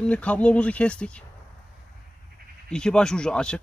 Şimdi kablomuzu kestik. İki baş ucu açık.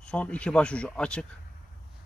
Son iki baş ucu açık.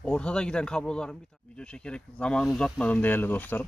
Ortada giden kabloların bir tane video çekerek zamanı uzatmadım değerli dostlarım.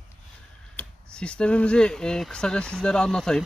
Sistemimizi e, kısaca sizlere anlatayım.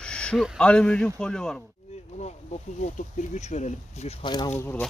Şu alüminyum folyo var burada. Şimdi buna 9 voltluk bir güç verelim. Güç kaynağımız burada.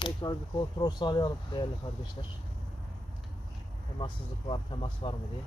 Tekrar bir kontrol sağlayalım değerli kardeşler. Temassızlık var, temas var mı diye.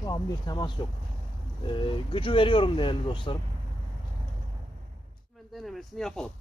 Şu an bir temas yok. Ee, gücü veriyorum değerli dostlarım. Hemen denemesini yapalım.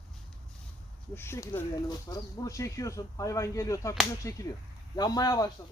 Şimdi şu şekilde değerli dostlarım. Bunu çekiyorsun. Hayvan geliyor, takılıyor, çekiliyor. Yanmaya başladı.